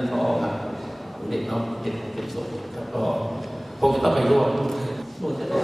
เด็กเนาะเป็นเป็นส่วนแล้วก็คงจะต้องไปร่วมร่วมจะได้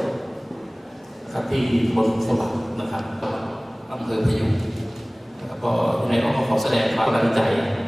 นะครับที่บนสวัสดิ์นะครับก็อำเภอพยุงนะครับก็ยังไงก็ขอแสดงความกำลังใจ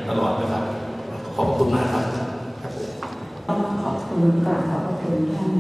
ตลอดนะครับ ขอบคุณมากครับต้องขอบคุณกราบขอบคุณท่าน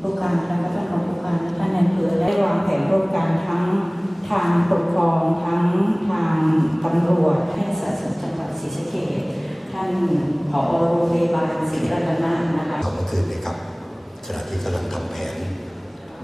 ผู้การและก็ท่านรองผู้การและท่านนายอำเภอได้วางแผนร่วมกันทั้งทางปกครองทั้งทางตำรวจให้สาธารณสุขจังหวัดศรีส ท่านผอโรงพยาบาลศรีรัตนานะคะเข้ามาคืนเลยครับขณะที่กำลังทำแผน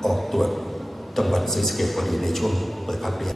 ออกตรวจจังหวัดศรีสะเกษพอดีในช่วงเปิดภาคเรียน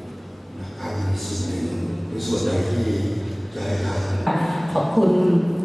ทางส่วนหนึ่งหรือส่วนใดที่จะให้ทางขอบคุณ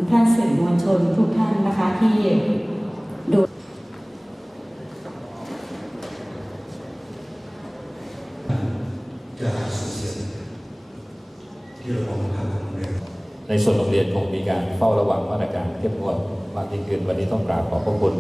ท่านสื่อมวลชนทุกท่านนะคะที่ดูจะส่งเสียงที่เรามองทางของเรียน ในส่วนโรงเรียนคงมีการเฝ้าระวังมาตรการเข้มงวดมากยิ่งขึ้นวันนี้ต้องกราบขอบพระคุณ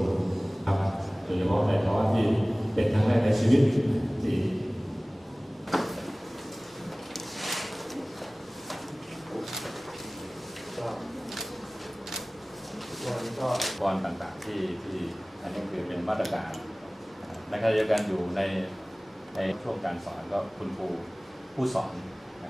ครับโดยเฉพาะในภาวะที่เป็นครั้งแรกในชีวิตที่บอลต่างๆที่ที่อันนี้คือเป็นมาตรการนะครับในขณะเดียวกันอยู่ในในช่วงการสอนก็คุณครูผู้สอน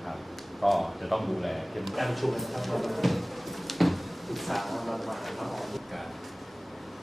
นะครับ ก็จะต้องดูแลเข้มการประชุมนะครับเรามาปรึกษาเรามามาออกการ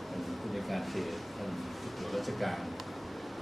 เป็นผู้ในวยการเขตท่านผู้ตรวจราชการ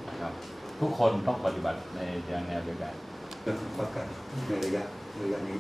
นะครับทุกคนต้องปฏิบัติในแนวเดียวกันเรื่องของป้องกันในระยะระยะนี้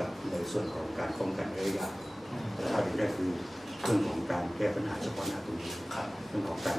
กับในส่วนของการป้องกันในระยะและถ้าอย่างแรกคือเรื่องของการแก้ปัญหาเฉพาะหน้าตรงนี้ครับเรื่องของการ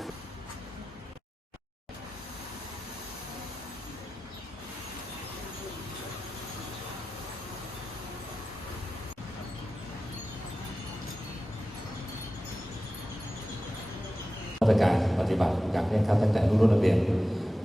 มาตรการปฏิบัติอย่างเคร่งครัดตั้งแต่รุ่นรุ่นนักเรียน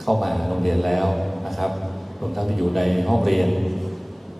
เข้ามาโรงเรียนแล้วนะครับรวมทั้งที่อยู่ในห้องเรียน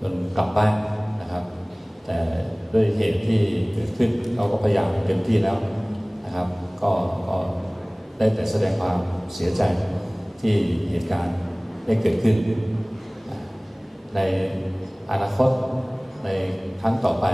จนกลับบ้านนะครับ แต่ด้วยเหตุที่เกิดขึ้นเราก็พยายามเต็มที่แล้วนะครับ ก็ก็ได้แต่แสดงความเสียใจที่เหตุการณ์ได้เกิดขึ้น ในอนาคตในครั้งต่อไป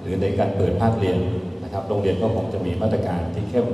หรือในการเปิดภาคเรียนนะครับ โรงเรียนก็คงจะมีมาตรการที่เข้ม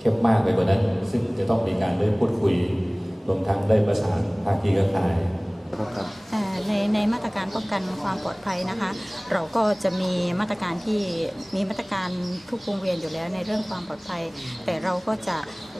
เข้มมากไปกว่านั้น ซึ่งจะต้องมีการได้พูดคุยรวมทั้งได้ประสานภาคีเครือข่ายครับในในมาตรการป้องกันความปลอดภัยนะคะ เราก็จะมีมาตรการที่มีมาตรการทุกโรงเรียนอยู่แล้วในเรื่องความปลอดภัย แต่เราก็จะ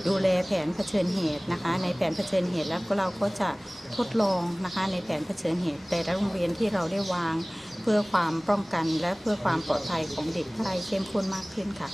ดูแลแผนเผชิญเหตุนะคะ ในแผนเผชิญเหตุแล้วก็เราก็จะทดลองนะคะในแผนเผชิญเหตุ แต่ละโรงเรียนที่เราได้วาง เพื่อความป้องกันและเพื่อความปลอดภัยของเด็กได้เข้มข้นมากขึ้นค่ะ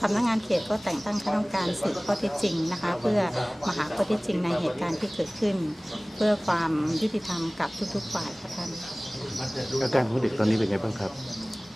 สำนักงานเขตก็แต่งตั้งคณะกรรมการสืบข้อเท็จจริงนะคะ เพื่อมาหาข้อเท็จจริงในเหตุการณ์ที่เกิดขึ้น เพื่อความยุติธรรมกับทุกๆฝ่ายค่ะท่าน อาการของเด็กตอนนี้เป็นไงบ้างครับ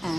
อ่า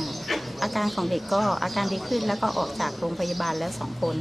อาการของเด็กก็อาการดีขึ้นแล้วก็ออกจากโรงพยาบาลแล้วสองคน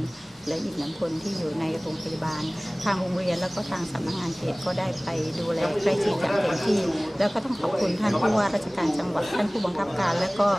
เหลืออีกหนึ่งคนที่อยู่ในโรงพยาบาล ทางโรงเรียนแล้วก็ทางสำนักงานเขตก็ได้ไปดูแลใกล้ชิดอย่างเต็มที่ แล้วก็ต้องขอบคุณท่านผู้ว่าราชการจังหวัดท่านผู้บังคับการ และก็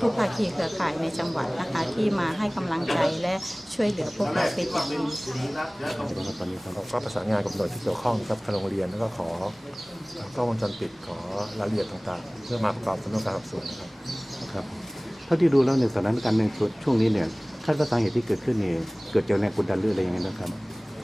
ทุกภาคีเครือข่ายในจังหวัดนะคะที่มาให้กำลังใจและช่วยเหลือพวกเราเป็นอย่างดีตอนนี้ครับเราก็ประสานงานกับหน่วยที่เกี่ยวข้องกับทางโรงเรียนแล้วก็ขอกล้องวงจรปิดขอรายละเอียดต่างๆ เพื่อมาประกอบสำนวนการสอบสวนนะครับครับเท่าที่ดูแล้วในยสถานการณ์ในช่วงนี้เนี่ย คาดว่าสาเหตุที่เกิดขึ้นเนี่ยเกิดจากแรงกดดันหรืออะไรยังไงนะครับ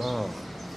ก็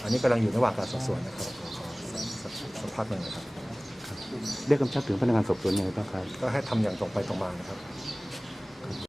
อันนี้กำลังอยู่ระหว่างการสอบสวนนะครับขอขอสักสักพักหนึ่งนะครับ ได้กำชับถึงพนักงานสอบสวนยังไงบ้างครับ ก็ให้ทำอย่างตรงไปตรงมานะครับค